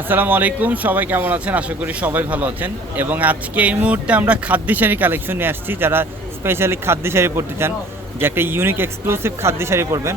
আসসালামু আলাইকুম, সবাই কেমন আছেন? আশা করি সবাই ভালো আছেন। এবং আজকে এই মুহূর্তে আমরা খাদ্য শাড়ি কালেকশন নিয়ে আসছি, যারা স্পেশালি খাদ্য শাড়ি পরতে চান, যে একটা ইউনিক এক্সক্লুসিভ খাদ্য শাড়ি পরবেন।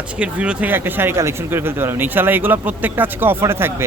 আজকের ভিডিও থেকে একটা শাড়ি কালেকশন করে ফেলতে পারবেন। ইনশাল্লাহ এগুলো প্রত্যেকটা আজকে অফারে থাকবে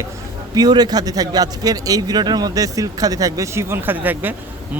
পিওরে খাদি থাকবে। আজকের এই ভিডিওটার মধ্যে সিল্ক খাদি থাকবে, শিফন খাদি থাকবে।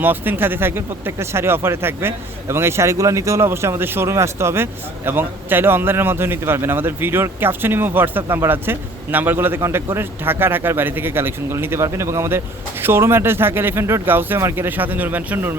মসলিন খাদি থাকবে, প্রত্যেকটা শাড়ি অফারে থাকবে এবং এই শাড়িগুলো নিতে হলে অবশ্যই আমাদের শোরুমে আসতে হবে এবং চাইলে অনলাইনের মাধ্যমে নিতে পারবেন। আমাদের ভিডিওর ক্যাপশন এবং হোয়াটসঅ্যাপ নাম্বার আছে। নাম্বারগুলোতে কন্ট্যাক্ট করে ঢাকা, ঢাকার বাড়ি থেকে কালেকশনগুলো নিতে পারবেন এবং আমাদের showroom address Dhaka elephant road Gausia মার্কেটের সাথে নূর ম্যানশন নূর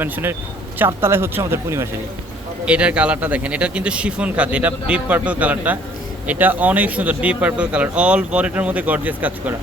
চারতলায় হচ্ছে আমাদের পূর্ণিমা শাড়ি। এটার কালারটা দেখেন, এটা কিন্তু শিফন খাদ, এটা ডিপ পার্পল কালারটা এটা অনেক সুন্দর ডিপ পার্পল কালার অল বডিটার মধ্যে গর্জিয়াস কাজ করা।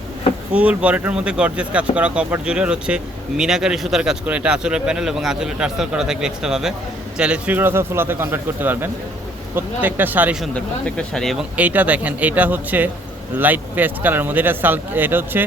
ফুল বডিটার মধ্যে গর্জিয়াস কাজ করা কপার জুড়ে হচ্ছে মিনাকারি সুতার কাজ করা। এটা আঁচলের প্যানেল এবং আঁচলের টার্সাল করা থাকবে এক্সট্রাভাবে চাইলে থ্রিগুলো অথবা ফুলাতে কনভার্ট করতে পারবেন। প্রত্যেকটা শাড়ি সুন্দর, প্রত্যেকটা শাড়ি। এবং এইটা দেখেন, এইটা হচ্ছে লাইট পেস্ট কালারের মধ্যে। এটা সাল এটা হচ্ছে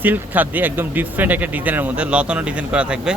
সিল্ক খাদ দিয়ে একদম ডিফারেন্ট একটা ডিজাইনের মধ্যে। লতানো ডিজাইন করা থাকবে।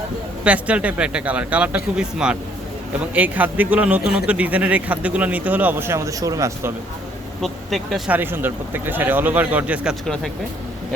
প্যাস্টেল টাইপের একটা কালার কালারটা খুবই স্মার্ট এবং এই খাদ্যগুলো নতুন নতুন ডিজাইনের এই খাদ্যগুলো নিতে হলে অবশ্যই আমাদের শোরুমে আসতে হবে। প্রত্যেকটা শাড়ি সুন্দর, প্রত্যেকটা শাড়ি অল ওভার গর্জিয়াস কাজ করা থাকবে।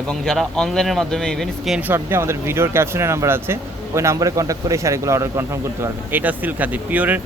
এবং যারা অনলাইনের মাধ্যমে ইভেন স্ক্রিনশট দিয়ে আমাদের ভিডিওর ক্যাপশনের নাম্বার আছে, ওই নাম্বারে কন্ট্যাক্ট করে শাড়িগুলো অর্ডার কনফার্ম করতে পারবেন এটা সিল্ক খাদি পিওরের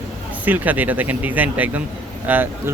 সিল্ক খাদি এটা দেখেন ডিজাইনটা একদম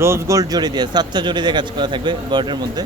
রোজ গোল্ড জড়ি দিয়ে সাচ্চা জড়ি দিয়ে কাজ করা থাকবে বর্ডের মধ্যে।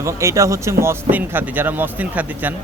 এবং এটা হচ্ছে মসলিন খাদি, যারা মসলিন খাদি চান,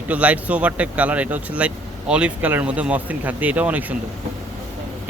একটু লাইট সোভার টাইপ কালার এটা হচ্ছে লাইট অলিভ কালারের মধ্যে মসলিন খাদি, এটাও অনেক সুন্দর।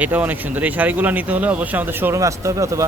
এটাও অনেক সুন্দর। এই শাড়িগুলো নিতে হলে অবশ্যই আমাদের শোরুমে আসতে হবে অথবা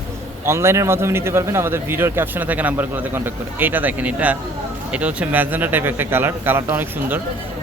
অনলাইনের মাধ্যমে নিতে পারবেন। আমাদের ভিডিওর ক্যাপশনে থাকা নাম্বারগুলোতে কন্ট্যাক্ট করে। এইটা দেখেন, এটা এটা হচ্ছে ম্যাজেন্ডা টাইপ একটা কালার কালারটা অনেক সুন্দর।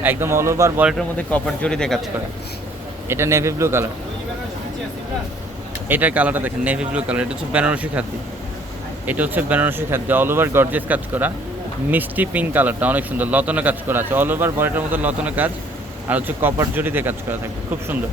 একদম অল ওভার বডিটার মধ্যে কপার জড়ি দিয়ে কাজ করে। এটা নেভি ব্লু কালার এটার কালারটা দেখেন নেভি ব্লু কালার এটা হচ্ছে বেনারসি খাদ্য। এটা হচ্ছে বেনারসি খাদ্য। অল ওভার গর্জেস কাজ করা। মিষ্টি পিঙ্ক কালারটা অনেক সুন্দর। লতনে কাজ করা আছে। অল ওভার বডিটার মধ্যে লতনে কাজ। আর হচ্ছে কপার জড়ি দিয়ে কাজ করা থাকবে। খুব সুন্দর।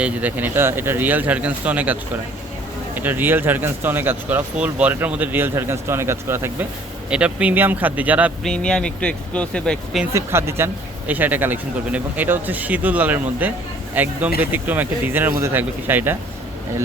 এই যে দেখেন, এটা এটা রিয়েল স্টোনে কাজ করা। এটা রিয়েল ঝাড়খান স্টোনে কাজ করা ফুল বডিটার মধ্যে রিয়েল ঝাড়খান স্টোনে কাজ করা থাকবে। এটা প্রিমিয়াম খাদ্য, যারা প্রিমিয়াম একটু এক্সক্লুসিভ বা এক্সপেন্সিভ খাদ্য চান, এই শাড়িটা কালেকশন করবেন। এবং এটা হচ্ছে সিঁদুর লালের মধ্যে, একদম ব্যতিক্রম একটা ডিজাইনের মধ্যে থাকবে কি শাড়িটা।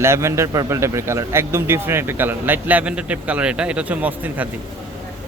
ল্যাভেন্ডার পার্পল টাইপের কালার একদম ডিফারেন্ট একটা colour light lavender type colour এটা। এটা হচ্ছে মসলিন খাদ্য।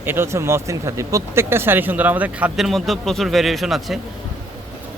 এটা হচ্ছে মসলিন খাদ্য। প্রত্যেকটা শাড়ি সুন্দর। আমাদের খাদ্যের মধ্যেও প্রচুর ভেরিয়েশন আছে।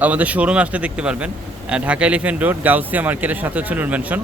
আমাদের শোরুমে আসতে দেখতে পারবেন। ঢাকা এলিফেন্ট রোড গাউসিয়া মার্কেটের সাথে হচ্ছে নূর ম্যানশন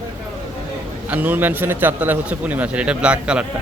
আর নূর ম্যানশনের চারতলায় হচ্ছে পূর্ণিমাসের এটা ব্ল্যাক কালারটা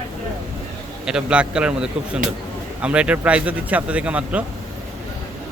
এটা ব্ল্যাক কালারের মধ্যে খুব সুন্দর। আমরা এটার প্রাইসও দিচ্ছি আপনাদেরকে মাত্র।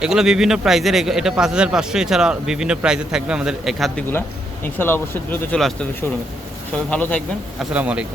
এগুলো বিভিন্ন প্রাইজের এটা পাঁচ হাজার পাঁচশো, এছাড়া বিভিন্ন প্রাইজের থাকবে আমাদের এই খাদ্যগুলো। ইনশাল্লাহ অবশ্যই দ্রুত চলে আসতে হবে শোরুমে সবাই ভালো থাকবেন। আসসালামু আলাইকুম।